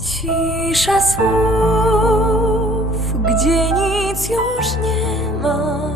Cisza słów, gdzie nic już nie ma.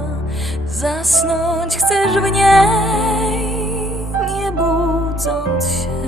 Zasnąć chcesz w niej, nie budząc się.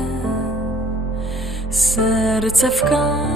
Serce w kamień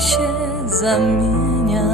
się zamienia.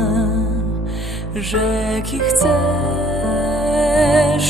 Rzeki chcesz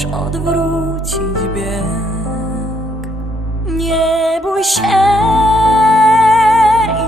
odwrócić bieg. Nie bój się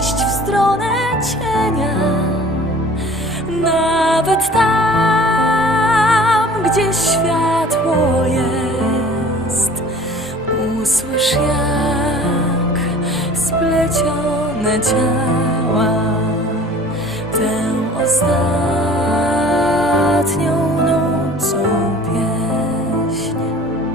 iść w stronę cienia. Nawet tam, splecione ciała tę ostatnią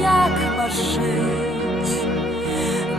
jak masz żyć,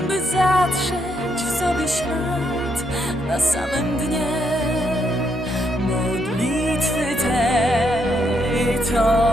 by zatrzeć w sobie ślad na samym dnie modlitwy tej tonej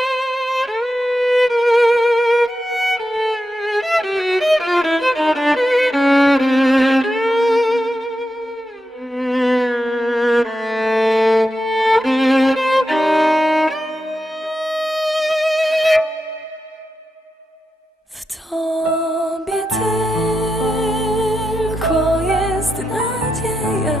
moja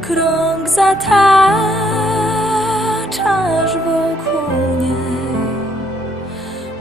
krąg zataczasz wokół niej.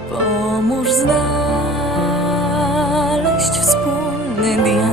Pomóż znaleźć wspólny dialog.